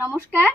নমস্কার।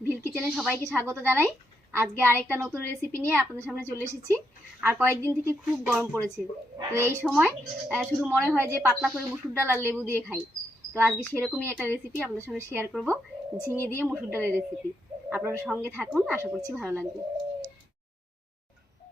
ভিল কিচেনে সবাইকে স্বাগত জানাই। আজকে আরেকটা নতুন রেসিপি নিয়ে আপনাদের সামনে চলে এসেছি। আর কয়েকদিন থেকে খুব গরম পড়েছে। তো এই সময় শুধু মনে হয় যে পাতলা করে মুসুর ডাল আর লেবু দিয়ে খাই। তো আজকে সেরকমই একটা রেসিপি আপনাদের সঙ্গে শেয়ার করব। ঝিঙে দিয়ে মুসুর ডালের রেসিপি আপনারা সঙ্গে থাকুন, আশা করছি ভালো লাগবে।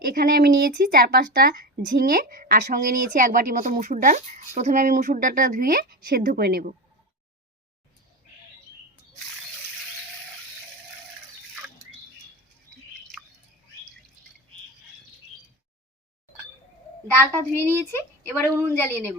এখানে আমি নিয়েছি চার পাঁচটা ঝিঙে, আর সঙ্গে নিয়েছি এক বাটি মতো মুসুর ডাল। প্রথমে আমি মুসুর ডালটা ধুয়ে সেদ্ধ করে নেব। ডালটা ধুয়ে নিয়েছি, এবারে উনুন জ্বালিয়ে নেব।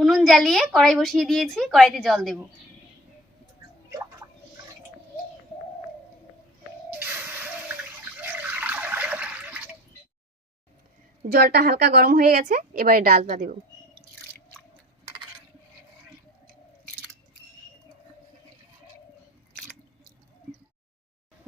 উনুন জ্বালিয়ে কড়াই বসিয়ে দিয়েছি, কড়াইতে জল দেব। জলটা হালকা গরম হয়ে গেছে, এবারে ডালটা দেবো।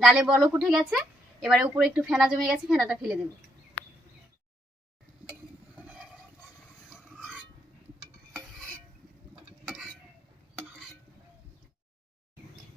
ডালে বলক উঠে গেছে, এবারে উপরে একটু ফেনা জমে গেছে, ফেনাটা ফেলে দেব।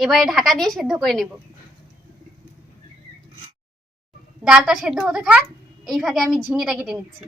এবারে ঢাকা দিয়ে সেদ্ধ করে নেব। ডালটা সেদ্ধ হতে থাক, এই ফাঁকে আমি ঝিঙেটা কেটে নিচ্ছি।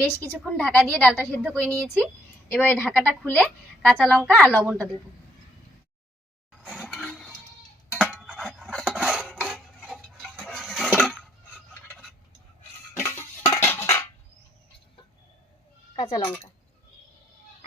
বেশ কিছুক্ষণ ঢাকা দিয়ে ডালটা সেদ্ধ করে নিয়েছি। এবারে ঢাকাটা খুলে কাঁচা লঙ্কা আর লবণটা দেব। কাঁচা লঙ্কা।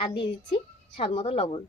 আর দিয়ে দিচ্ছি স্বাদ মতো লবণ।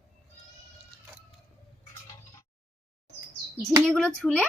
ঝিঙেগুলো ছুলে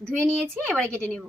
ধুয়ে নিয়েছি, এবারে কেটে নেব।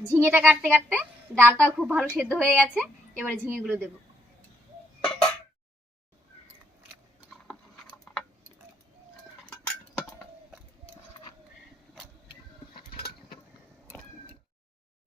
ঝিঙেটা কাটতে কাটতে ডালটাও খুব ভালো সেদ্ধ হয়ে গেছে। এবারে ঝিঙেগুলো দেব।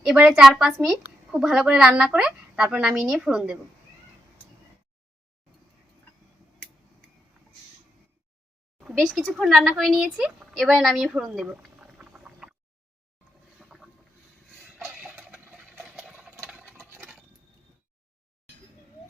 এবারে চার পাঁচ মিনিট খুব ভালো করে রান্না করে তারপর নামিয়ে নিয়ে ফোড়ন দেব। বেশ কিছুক্ষণ রান্না করে নিয়েছি, এবারে নামিয়ে ফোড়ন দেবো।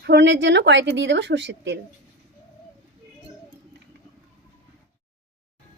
ফোড়নের জন্য কড়াইতে দিয়ে দেবো সর্ষের তেল।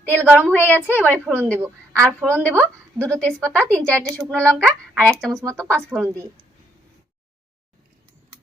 তেল গরম হয়ে গেছে, এবারে ফোড়ন দেবো। আর ফোড়ন দেবো দুটো তেজপাতা, তিন চারটে শুকনো লঙ্কা আর এক চামচ মতো পাঁচ ফোড়ন দিয়ে।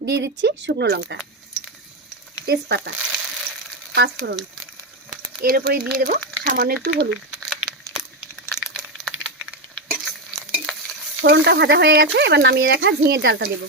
দিয়ে দিচ্ছি শুকনো লঙ্কা, তেজপাতা, পাঁচ ফোড়ন। এর উপরে দিয়ে দেবো সামান্য একটু হলুদ। ফোড়নটা ভাজা হয়ে গেছে, এবার নামিয়ে রাখা ঝিঙের ডালটা দেবো।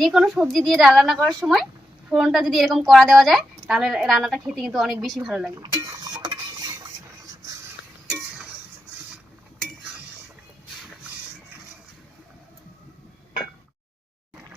যে কোনো সবজি দিয়ে ডাল রান্না করার সময় ফোড়নটা যদি এরকম করা দেওয়া যায়, তাহলে রান্নাটা খেতে কিন্তু অনেক বেশি ভালো লাগে।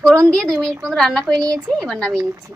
ফোড়ন দিয়ে দুই মিনিট মতো রান্না করে নিয়েছি, এবার নামিয়ে নিচ্ছি।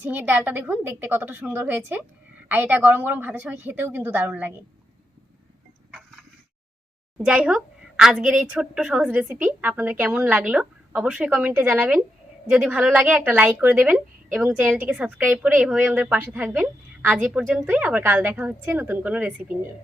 ঝিঙের ডালটা দেখুন, দেখতে কতটা সুন্দর হয়েছে। আর এটা গরম গরম ভাতের সঙ্গে খেতেও কিন্তু দারুণ লাগে। যাই হোক, আজকের এই ছোট্ট সহজ রেসিপি আপনাদের কেমন লাগল অবশ্যই কমেন্টে জানাবেন। যদি ভালো লাগে, একটা লাইক করে দেবেন এবং চ্যানেলটিকে সাবস্ক্রাইব করে এভাবে আমাদের পাশে থাকবেন। আজ এ পর্যন্তই, আবার কাল দেখা হচ্ছে নতুন কোনো রেসিপি নিয়ে।